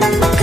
Thank you.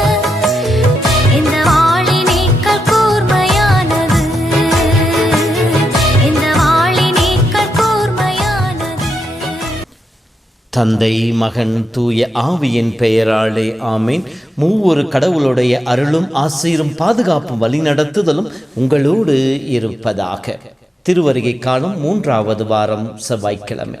தந்தை மகன் தூய ஆவியின் பெயராலே ஆமேன். மூவொரு கடவுளுடைய அருளும் ஆசீரும் பாதுகாப்பும் வழிநடத்துதலும் உங்களோடு இருப்பதாக. திருவருகை காலம் மூன்றாவது வாரம் செவ்வாய்க்கிழமை.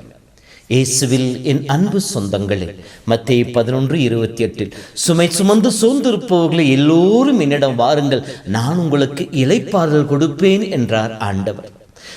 இயேசுவில் என் அன்பு சொந்தங்களே மத்திய பதினொன்று இருபத்தி எட்டில் சுமை சுமந்து சோர்ந்திருப்பவர்களை எல்லோரும் என்னிடம் வாருங்கள். நான் உங்களுக்கு இலைப்பாறுதல் கொடுப்பேன் என்றார் ஆண்டவர்.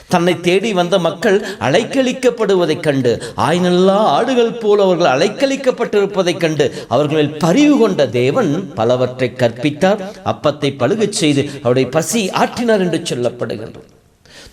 தன்னை தேடி வந்த மக்கள் அலைக்கழிக்கப்படுவதைக் கண்டு ஆய்நல்லா ஆடுகள் போல் அவர்கள் அலைக்கழிக்கப்பட்டிருப்பதைக் கண்டு அவர்களில் பரிவு கொண்ட தேவன் பலவற்றை கற்பித்தார். அப்பத்தை பழுகச் செய்து அவருடைய பசி ஆற்றினார் என்று சொல்லப்படுகின்றது.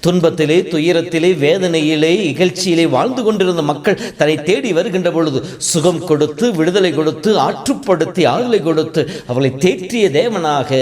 துன்பத்திலே துயரத்திலே வேதனையிலே இகழ்ச்சியிலே வாழ்ந்து கொண்டிருந்த மக்கள் தன்னை தேடி வருகின்ற பொழுது சுகம் கொடுத்து விடுதலை கொடுத்து ஆற்றுப்படுத்தி ஆறுதலை கொடுத்து அவர்களை தேற்றிய தேவனாக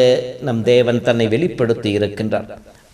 நம் தேவன் தன்னை வெளிப்படுத்தி இருக்கின்றார்.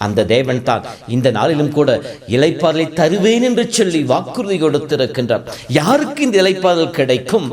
அந்த தேவன் தான் இந்த நாளிலும் கூட இலைப்பாறலை தருவேன் என்று சொல்லி வாக்குறுதி கொடுத்திருக்கின்றார். யாருக்கு இந்த இலைப்பாறல் கிடைக்கும்?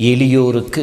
எளியோருக்கு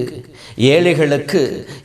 ஏழைகளுக்கு.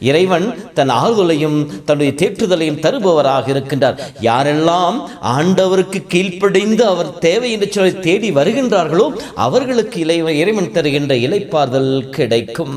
இறைவன் தன் ஆறுதலையும் தன்னுடைய தேற்றுதலையும் தருபவராக இருக்கின்றார். யாரெல்லாம் ஆண்டவருக்கு கீழ்ப்படைந்து அவர் தேவை என்று சொல்லி தேடி வருகின்றார்களோ அவர்களுக்கு இலை இறைவன் தருகின்ற இலைப்பாறுதல் கிடைக்கும்.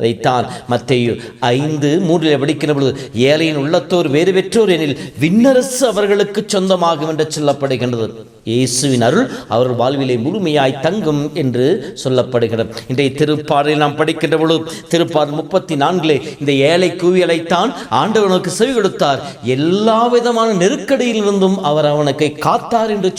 அதைத்தான் மத்தையு ஐந்து மூன்றில் படிக்கிற பொழுது ஏழையின் உள்ளத்தோர் வேறு பெற்றோர் எனில் விண்ணரசு அவர்களுக்கு சொந்தமாகும் என்று சொல்லப்படுகின்றது. இயேசுவின் அருள் அவர் வாழ்விலே முழுமையாய் தங்கும் என்று சொல்லப்படுகிறது. இன்றைய திருப்பாடலில் நாம் படிக்கின்ற பொழுது திருப்பாடல் முப்பத்தி நான்கிலே இந்த ஏழை கூவியலைத்தான் ஆண்டவனுக்கு செவி கொடுத்தார். எல்லா விதமான நெருக்கடியிலிருந்தும் அவர் அவனுக்கு காத்தார் என்று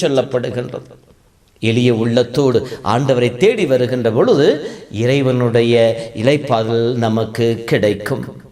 சொல்லப்படுகின்றது. எளிய உள்ளத்தோடு ஆண்டவரை தேடி வருகின்ற பொழுது இறைவனுடைய இலைப்பாதல் நமக்கு கிடைக்கும்.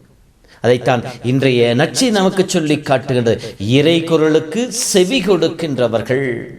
அதைத்தான் இன்றைய நச்சி நமக்கு சொல்லி காட்டுகின்றது. இறை குரலுக்கு செவி கொடுக்கின்றவர்கள்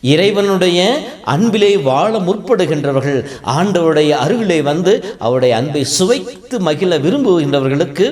இறைவனுடைய அன்பிலே வாழ முற்படுகின்றவர்கள் ஆண்டவருடைய அருகிலே வந்து அவருடைய அன்பை சுவைத்து மகிழ விரும்புகின்றவர்களுக்கு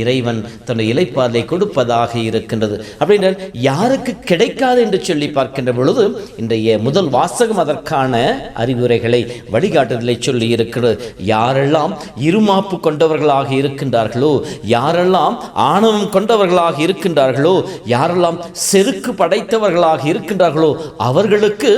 இறைவன் தன்னுடைய இலைப்பாதை கொடுப்பதாக இருக்கின்றது. அப்படின்ற யாருக்கு கிடைக்காது என்று சொல்லி பார்க்கின்ற பொழுது இன்றைய முதல் வாசகம் அதற்கான அறிவுரைகளை வழிகாட்டுதலை சொல்லி இருக்கிறது. யாரெல்லாம் இருமாப்பு கொண்டவர்களாக இருக்கின்றார்களோ யாரெல்லாம் ஆணவம் கொண்டவர்களாக இருக்கின்றார்களோ யாரெல்லாம் செருக்கு படைத்தவர்களாக இருக்கின்றார்களோ அவர்களுக்கு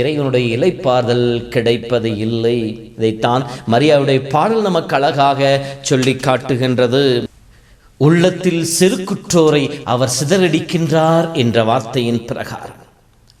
இறைவனுடைய இலைப்பாறுதல் கிடைப்பது இல்லை. இதைத்தான் மரியாவுடைய பாடல் நமக்கு அழகாக சொல்லி காட்டுகின்றது. உள்ளத்தில் செருக்குற்றோரை அவர் சிதறடிக்கின்றார் என்ற வார்த்தையின் பிரகாரம்.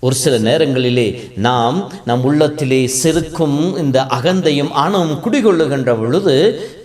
ஒரு சில நேரங்களிலே நாம் நம் உள்ளத்திலே செருக்கும் இந்த அகந்தையும் ஆணவம் குடிகொள்ளுகின்ற பொழுது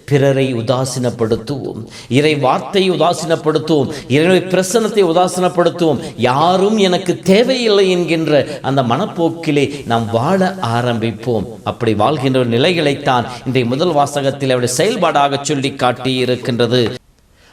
பிறரை உதாசீனப்படுத்துவோம். இறை வார்த்தையை உதாசீனப்படுத்துவோம். இறை பிரசனத்தை உதாசீனப்படுத்துவோம். யாரும் எனக்கு தேவையில்லை என்கின்ற அந்த மனப்போக்கிலே நாம் வாழ ஆரம்பிப்போம். அப்படி வாழ்கின்ற நிலைகளைத்தான் இன்றைய முதல் வாசகத்தில் அவருடைய செயல்பாடாக சொல்லி காட்டி இருக்கின்றது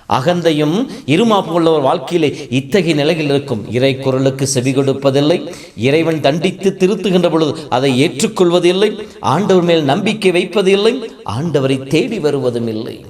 அகந்தையும் இருமாப்பு உள்ளவர் வாழ்க்கையிலே இத்தகைய நிலையில் இருக்கும். இறை குரலுக்கு செவி கொடுப்பதில்லை. இறைவன் தண்டித்து திருத்துகின்ற பொழுது அதை ஏற்றுக்கொள்வதில்லை. ஆண்டவர் மேல் நம்பிக்கை வைப்பதில்லை. ஆண்டவரை தேடி வருவதும் இல்லை.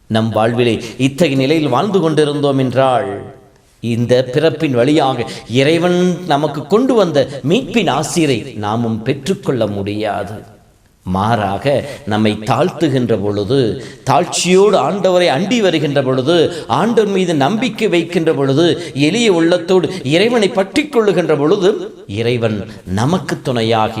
நம் வாழ்விலே இத்தகைய நிலையில் வாழ்ந்து கொண்டிருந்தோம் என்றால் இந்த பிறப்பின் வழியாக இறைவன் நமக்கு கொண்டு வந்த மீட்பின் ஆசிரை நாமும் பெற்றுக்கொள்ள முடியாது. மாறாக நம்மை தாழ்த்துகின்ற பொழுது தாழ்ச்சியோடு ஆண்டவரை அண்டி வருகின்ற பொழுது ஆண்டவர் மீது நம்பிக்கை வைக்கின்ற பொழுது எளிய உள்ளத்தோடு இறைவனை பற்றி கொள்ளுகின்ற பொழுது இறைவன் நமக்கு துணையாக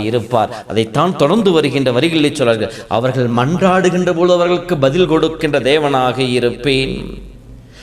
இருப்பார். அதைத்தான் தொடர்ந்து வருகின்ற வரிகளில் சொல்றார்கள் அவர்கள் மன்றாடுகின்ற பொழுது அவர்களுக்கு பதில் கொடுக்கின்ற தேவனாக இருப்பேன்.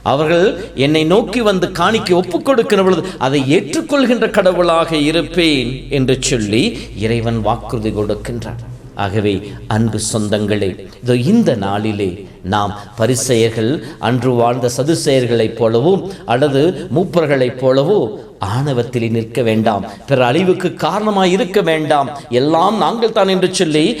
அவர்கள் என்னை நோக்கி வந்து காணிக்க ஒப்புக் கொடுக்கிற பொழுது அதை ஏற்றுக்கொள்கின்ற கடவுளாக இருப்பேன் என்று சொல்லி இறைவன் வாக்குறுதி கொடுக்கின்றார் ஆகவே அன்பு சொந்தங்களே இதோ இந்த நாளிலே நாம் பரிசெயர்கள் அன்று வாழ்ந்த சதுசெயர்களைப் போலவோ அல்லது மூப்பர்களைப் போலவோ ஆணவத்திலே நிற்க வேண்டாம். பிற அழிவுக்கு காரணமாக இருக்க வேண்டாம். எல்லாம் நாங்கள் தான் என்று சொல்லி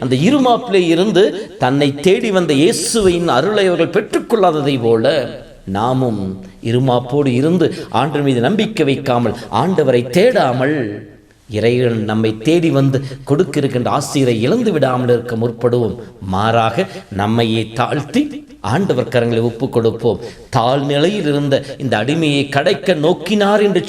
அந்த இருமாப்பிலே இருந்து தன்னை தேடி வந்த இயேசுவின் அருளை அவர்கள் பெற்றுக்கொள்ளாததை போல நாமும் இருமாப்போடு இருந்து ஆண்டு மீது நம்பிக்கை வைக்காமல் ஆண்டவரை தேடாமல் இறைவன் நம்மை தேடி வந்து கொடுக்க இருக்கின்ற ஆசிரியரை இழந்து விடாமல் இருக்க முற்படுவோம். மாறாக நம்மையே தாழ்த்தி ஆண்டவர் கரங்களை ஒப்பு கொடுப்போம் தாழ் நிலையில் இருந்த இந்த அடிமையை கடைக்க நோக்கினார் என்று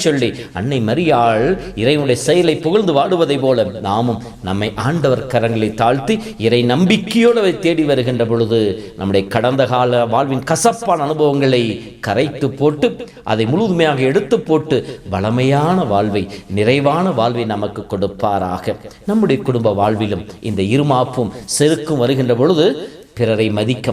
சொல்லி அன்னை மரியாள் இறைவனுடைய செயலை புகழ்ந்து வாடுவதை போல நாமும் நம்மை ஆண்டவர் கரங்களை தாழ்த்தி இறை நம்பிக்கையோடு அவை தேடி வருகின்ற பொழுது நம்முடைய கடந்த கால வாழ்வின் கசப்பான அனுபவங்களை கரைத்து போட்டு அதை முழுதுமையாக எடுத்து போட்டு வளமையான வாழ்வை நிறைவான வாழ்வை நமக்கு கொடுப்பாராக. நம்முடைய குடும்ப வாழ்விலும் இந்த இருமாப்பும் செருக்கும் வருகின்ற பொழுது பிறரை மதிக்க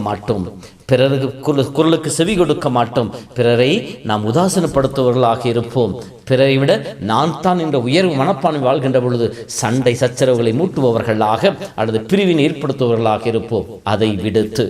மாட்டோம். பிறருக்கு குரல் குரலுக்கு செவி கொடுக்க மாட்டோம். பிறரை நாம் உதாசனப்படுத்துபவர்களாக இருப்போம். பிறரை விட நான் தான் என்ற உயர்வு மனப்பான்மை வாழ்கின்ற பொழுது சண்டை சச்சரவுகளை மூட்டுபவர்களாக அல்லது பிரிவினை ஏற்படுத்துபவர்களாக இருப்போம். அதை விடுத்து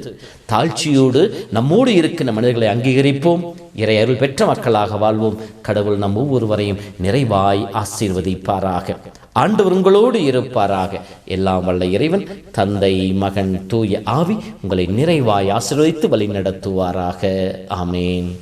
தாழ்ச்சியோடு நம்மோடு இருக்கின்ற மனிதர்களை அங்கீகரிப்போம். இறை அருள் பெற்ற மக்களாக வாழ்வோம். கடவுள் நம் ஒவ்வொருவரையும் நிறைவாய் ஆசீர்வதிப்பாராக. ஆண்டவர் உங்களோடு இருப்பாராக. எல்லாம் வல்ல இறைவன் தந்தை மகன் தூய ஆவி உங்களை நிறைவாய் ஆசீர்வதித்து வழி நடத்துவாராக. ஆமேன்.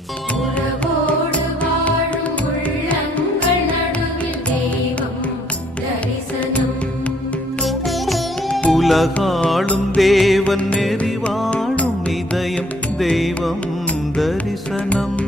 உலகாளும் தேவன் நெறி வாழும் இதயம் தெய்வம் தரிசனம்.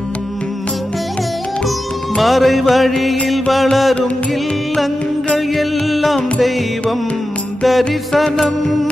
மறைவழியில் வளரும் இல்லங்கள் எல்லாம் தெய்வம் தரிசனம்.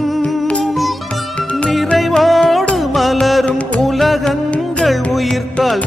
நிறைவோடு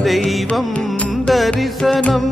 தெய்வம் தரிசனம்.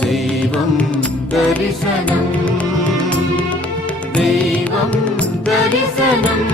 தெய்வம் தரிசனம். தெய்வம் தரிசனம்.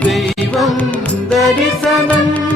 தெய்வம் தரிசனம்.